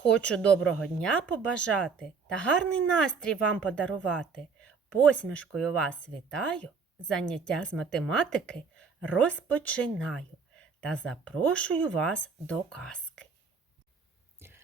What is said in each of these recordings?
Хочу доброго дня побажати та гарний настрій вам подарувати. Посмішкою вас вітаю, заняття з математики розпочинаю та запрошую вас до казки.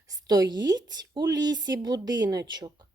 Стоїть у лісі будиночок,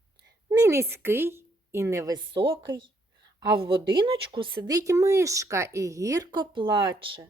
не низький і не високий, а в будиночку сидить мишка і гірко плаче.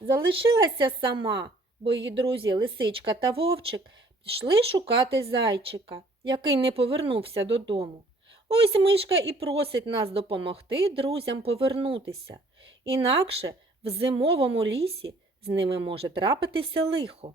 Залишилася сама, бо її друзі лисичка та вовчик пішли шукати зайчика, який не повернувся додому. Ось мишка і просить нас допомогти друзям повернутися. Інакше в зимовому лісі з ними може трапитися лихо.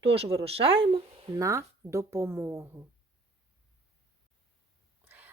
Тож вирушаємо на допомогу.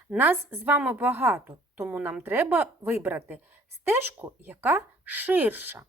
Нас з вами багато, тому нам треба вибрати стежку, яка ширша.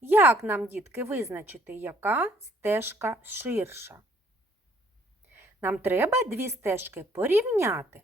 Як нам, дітки, визначити, яка стежка ширша? Нам треба дві стежки порівняти.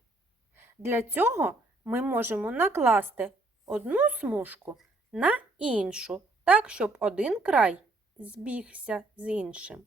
Для цього ми можемо накласти одну смужку на іншу, так, щоб один край збігся з іншим.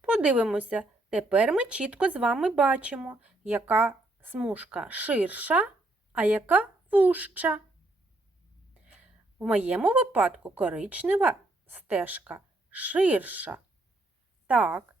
Подивимося, тепер ми чітко з вами бачимо, яка смужка ширша, а яка вужча. В моєму випадку коричнева стежка ширша. Так,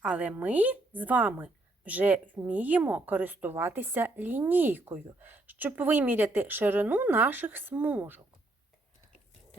але ми з вами вже вміємо користуватися лінійкою, щоб виміряти ширину наших смужок.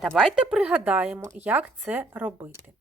Давайте пригадаємо, як це робити.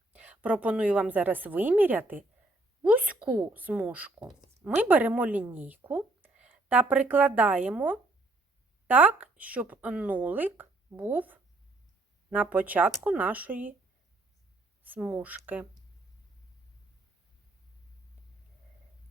Пропоную вам зараз виміряти вузьку смужку. Ми беремо лінійку та прикладаємо так, щоб нулик був на початку нашої смужки.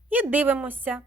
І дивимося.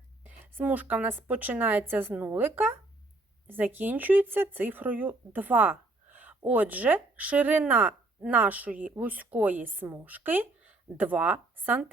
Смужка в нас починається з нулика, закінчується цифрою 2. Отже, ширина нашої вузької смужки 2 см.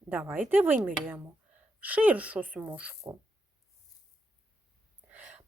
Давайте вимірюємо ширшу смужку.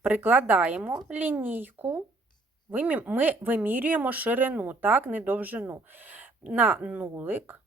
Прикладаємо лінійку. Ми вимірюємо ширину, так, не довжину. На нулик.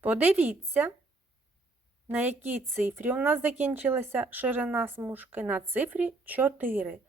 Подивіться, на якій цифрі у нас закінчилася ширина смужки. На цифрі 4.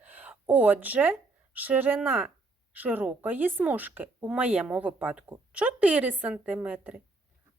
Отже, ширина широкої смужки у моєму випадку 4 см.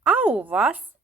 А у вас?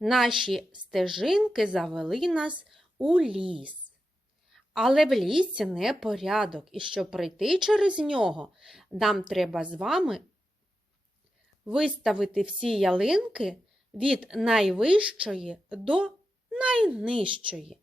Наші стежинки завели нас у ліс. Але в лісі не порядок, і щоб пройти через нього, нам треба з вами виставити всі ялинки від найвищої до найнижчої.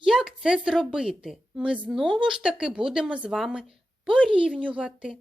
Як це зробити? Ми знову ж таки будемо з вами порівнювати.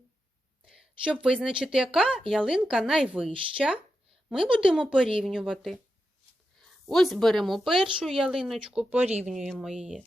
Щоб визначити, яка ялинка найвища, ми будемо порівнювати. Ось беремо першу ялиночку, порівнюємо її.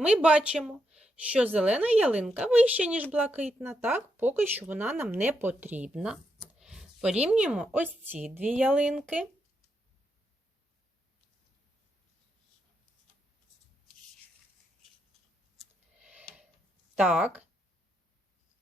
Ми бачимо, що зелена ялинка вища, ніж блакитна, так, поки що вона нам не потрібна. Порівнюємо ось ці дві ялинки. Так,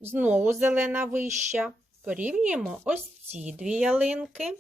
знову зелена вища. Порівнюємо ось ці дві ялинки.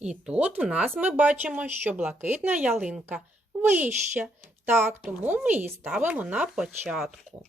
І тут в нас ми бачимо, що блакитна ялинка вища. Так, тому ми її ставимо на початку.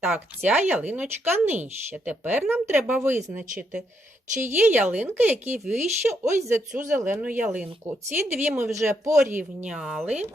Так, ця ялиночка нижча. Тепер нам треба визначити, чи є ялинки, які вище ось за цю зелену ялинку. Ці дві ми вже порівняли.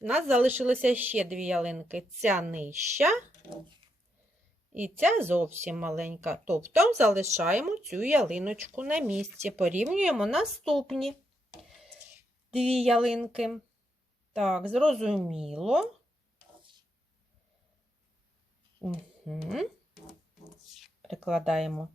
У нас залишилося ще дві ялинки. Ця нижча і ця зовсім маленька. Тобто залишаємо цю ялиночку на місці. Порівнюємо наступні дві ялинки. Так, зрозуміло. Угу. Прикладаємо.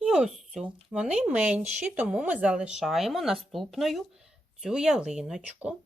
І ось цю. Вони менші, тому ми залишаємо наступною цю ялиночку.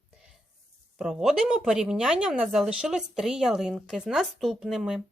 Проводимо порівняння. В нас залишилось три ялинки з наступними.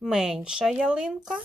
Менша ялинка.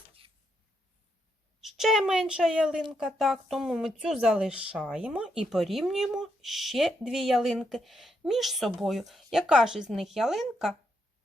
Ще менша ялинка, так, тому ми цю залишаємо і порівнюємо ще дві ялинки між собою. Яка ж із них ялинка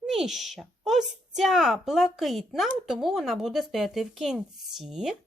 нижча. Ось ця блакитна, тому вона буде стояти в кінці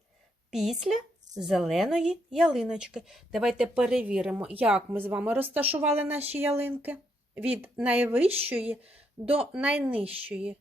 після зеленої ялиночки. Давайте перевіримо, як ми з вами розташували наші ялинки від найвищої до найнижчої.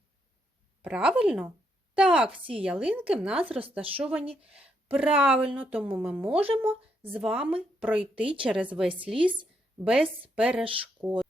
Правильно? Так, всі ялинки в нас розташовані правильно, тому ми можемо з вами пройти через весь ліс без перешкод.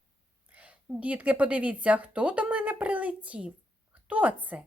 Дітки, подивіться, хто до мене прилетів? Хто це?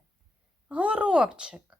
Горобчик.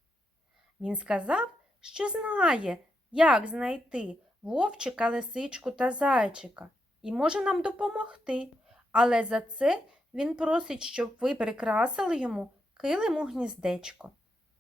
Він сказав, що знає, як знайти вовчика, лисичку та зайчика і може нам допомогти. Але за це він просить, щоб ви прикрасили йому килим у гніздечко.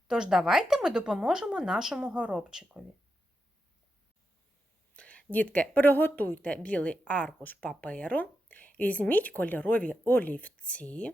Тож давайте ми допоможемо нашому горобчикові. Дітки, приготуйте білий аркуш паперу, візьміть кольорові олівці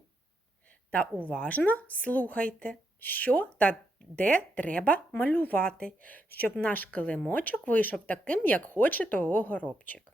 та уважно слухайте, що та де треба малювати, щоб наш килимочок вийшов таким, як хоче того горобчик.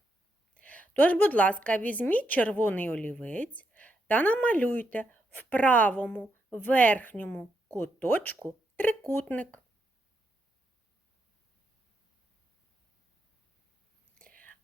Тож, будь ласка, візьміть червоний олівець та намалюйте в правому верхньому куточку трикутник.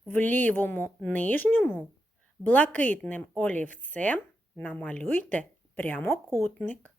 В лівому нижньому блакитним олівцем намалюйте прямокутник.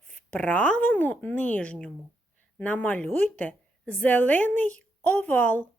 В правому нижньому намалюйте зелений овал.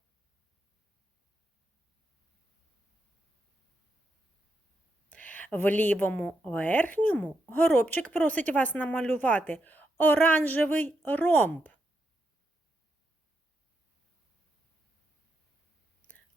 В лівому верхньому горобчик просить вас намалювати оранжевий ромб.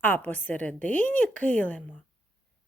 А посередині килима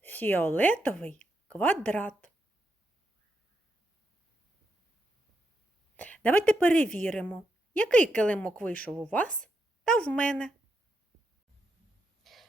фіолетовий квадрат. Давайте перевіримо, який килимок вийшов у вас та в мене.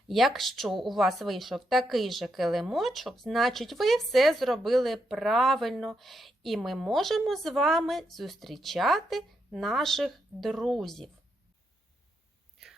Якщо у вас вийшов такий же килимочок, значить ви все зробили правильно, і ми можемо з вами зустрічати наших друзів.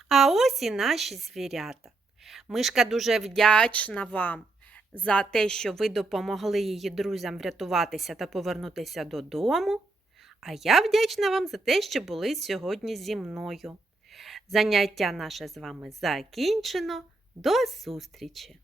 А ось і наші звірята. Мишка дуже вдячна вам за те, що ви допомогли її друзям врятуватися та повернутися додому. А я вдячна вам за те, що були сьогодні зі мною. Заняття наше з вами закінчено. До зустрічі!